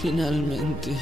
Finalmente.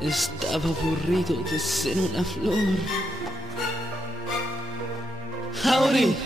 Estaba aburrido de ser una flor. Howdy,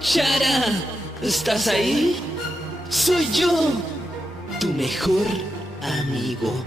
Chara, ¿estás ahí? Soy yo, tu mejor amigo,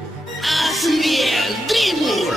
Asriel Dreamer.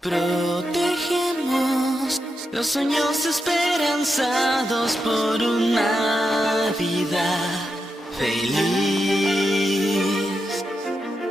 Protegemos los sueños esperanzados por una vida feliz.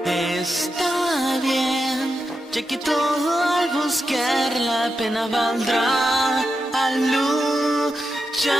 Está bien, ya que todo al buscar la pena valdrá a luchar.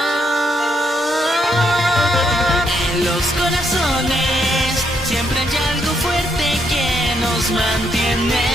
En los corazones siempre hay algo fuerte que nos mantiene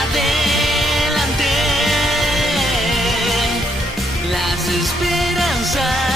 adelante. Las esperanzas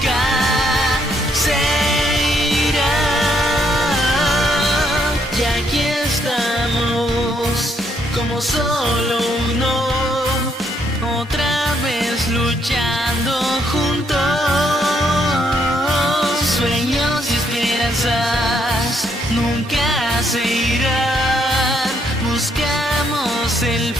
que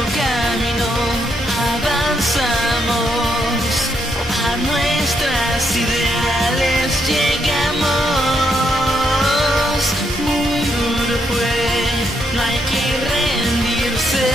largo camino avanzamos. A nuestras ideales llegamos. Muy duro fue, no hay que rendirse.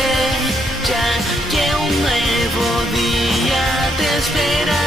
Ya que un nuevo día te espera.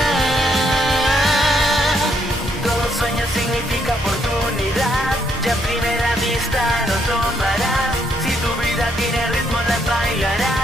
Todo sueño significa oportunidad. Ya primera vista lo tomarás. Si tu vida tiene ritmo, la bailarás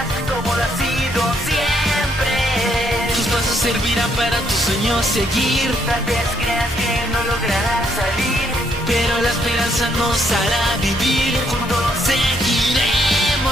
Tus servirán para tu sueño seguir. Tal vez creas que no lograrás salir. Pero la esperanza nos hará vivir. Juntos Seguiremos.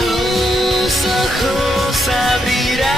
Tus ojos abrirás.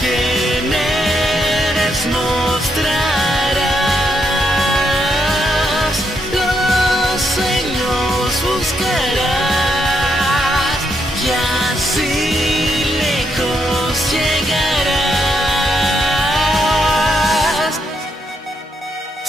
Quién eres mostrarás.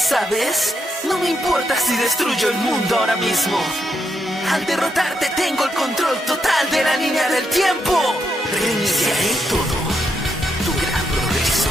¿Sabes? No me importa si destruyo el mundo ahora mismo. Al derrotarte tengo el control total de la línea del tiempo. Reiniciaré todo. Tu gran progreso.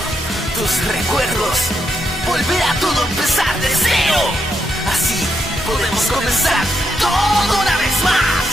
Tus recuerdos. Volverá todo a empezar de cero. Así podemos comenzar todo una vez más.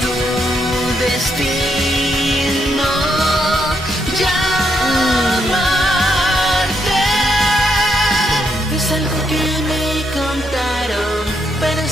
Tu destino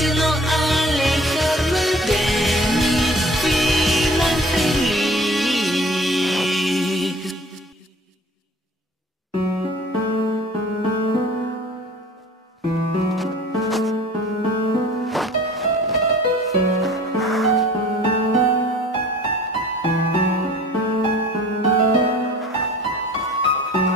pero si no